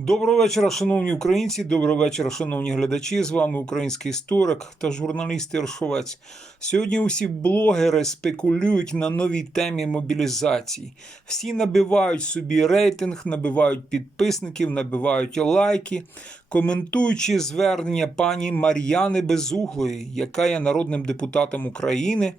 Доброго вечора, шановні українці. Доброго вечора, шановні глядачі. З вами український історик та журналіст Іршовець. Сьогодні усі блогери спекулюють на новій темі мобілізації. Всі набивають собі рейтинг, набивають підписників, набивають лайки, коментуючи звернення пані Мар'яни Безуглої, яка є народним депутатом України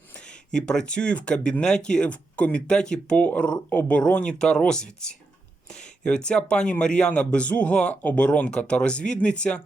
і працює в кабінеті в комітеті по обороні та розвідці. І оця пані Мар'яна Безугла, оборонка та розвідниця,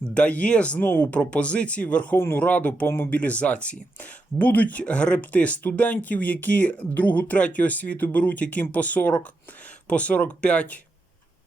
дає знову пропозиції Верховну Раду по мобілізації. Будуть гребти студентів, які другу, третю освіту беруть, яким по 40, по 45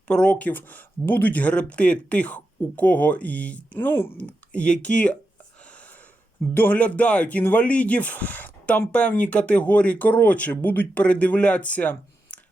років. Будуть гребти тих, у кого ну, які доглядають інвалідів. Там певні категорії. Коротше, будуть передивлятися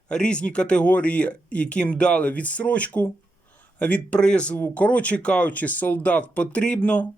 різні категорії, яким дали відсрочку від призову. Коротше кажучи, солдат потрібно,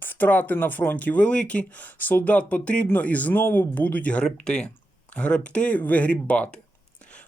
втрати на фронті великі, солдат потрібно і знову будуть гребти. Гребти, вигрібати.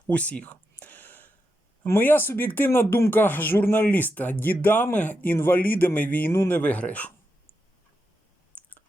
Усіх. Моя суб'єктивна думка журналіста: дідами, інвалідами війну не виграєш.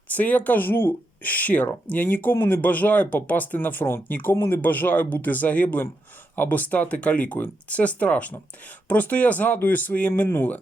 Це я кажу щиро. Я нікому не бажаю попасти на фронт, нікому не бажаю бути загиблим або стати калікою. Це страшно. Просто я згадую своє минуле.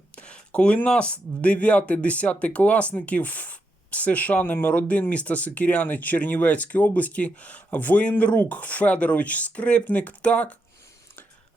Коли нас 9-10 класників номер 1 міста Сокіряни Чернівецької області, воєнрук Федорович Скрипник так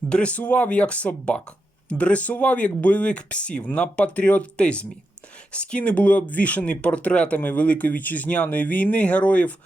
дресував як собак, дресував як бойових псів на патріотизмі. Стіни були обвішані портретами Великої вітчизняної війни героїв,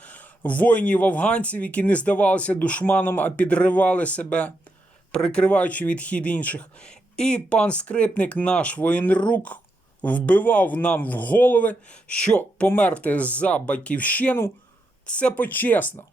воїнів афганців, які не здавалися душманом, а підривали себе, прикриваючи відхід інших. І пан скрипник, наш воєнрук, вбивав нам в голови, що померти за батьківщину це почесно.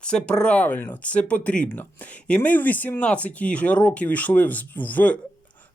Це правильно, це потрібно. І ми в 18 років йшли в, в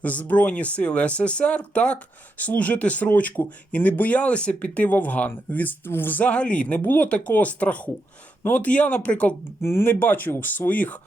Збройні сили СССР, так, служити срочку, і не боялися піти в Афган. Взагалі не було такого страху. Ну, от я, наприклад, не бачив своїх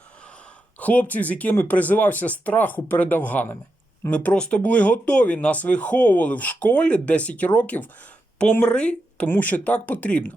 хлопців, з якими призивався страху перед афганами. Ми просто були готові, нас виховували в школі 10 років. Помри, тому що так потрібно.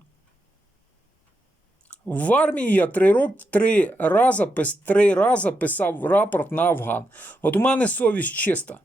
В армії я три роки три рази, три рази писав рапорт на Афган. От у мене совість чиста.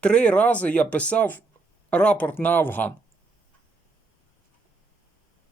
Три рази я писав рапорт на Афган.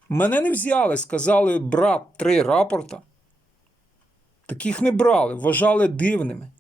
Мене не взяли, сказали, брат, три рапорта. Таких не брали, вважали дивними.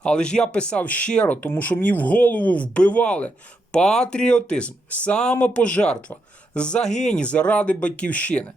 Але ж я писав щиро, тому що мені в голову вбивали патріотизм, самопожертва, загині заради батьківщини.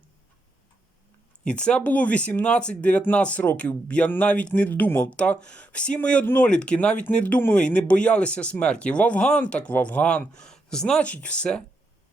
І це було 18-19 років. Я навіть не думав. Та всі мої однолітки навіть не думали і не боялися смерті. В Афган так в Афган. Значить, все.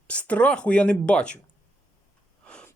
Страху я не бачив.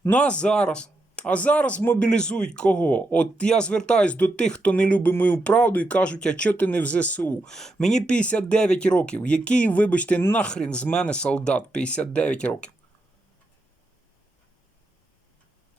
Ну а зараз. А зараз мобілізують кого? От я звертаюсь до тих, хто не любить мою правду і кажуть, а чого ти не в ЗСУ? Мені 59 років. Який, вибачте, нахрін з мене солдат 59 років.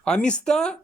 А міста,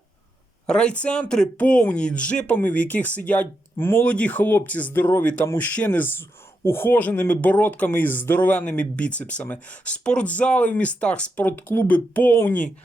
райцентри повні джипами, в яких сидять молоді хлопці здорові та мужчини з ухоженими бородками і здоровенними біцепсами. Спортзали в містах, спортклуби повні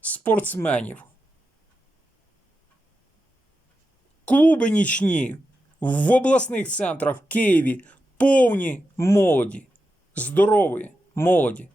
спортсменів. Клуби нічні в обласних центрах в Києві повні молоді, здорової молоді.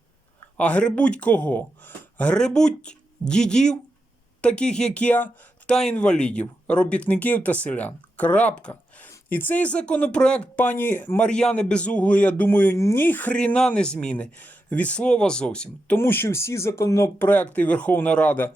А грибуть кого? Грибуть дідів, таких як я, та інвалідів, робітників та селян. Крапка. І цей законопроект пані Мар'яни Безуглої, я думаю, ні хріна не зміни від слова зовсім. Тому що всі законопроекти Верховна Рада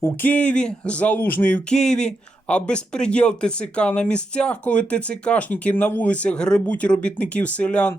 у Києві, залужний у Києві, а безпреділ ТЦК на місцях, коли ТЦКшники на вулицях грибуть робітників селян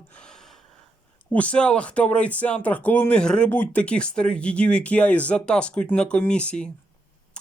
у селах та в райцентрах, коли вони грибуть таких старих дідів, як я, і затаскують на комісії.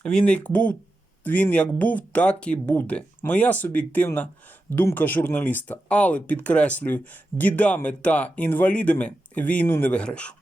Він як був, він як був, так і буде. Моя суб'єктивна думка журналіста. Але підкреслюю, дідами та інвалідами війну не виграєш.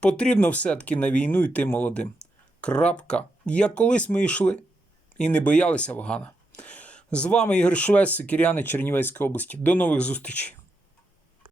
Потрібно все-таки на війну йти молодим. Крапка. Як колись ми йшли і не боялися Афгана. З вами Ігор Швець, Киряни Чернівецької області. До нових зустрічей.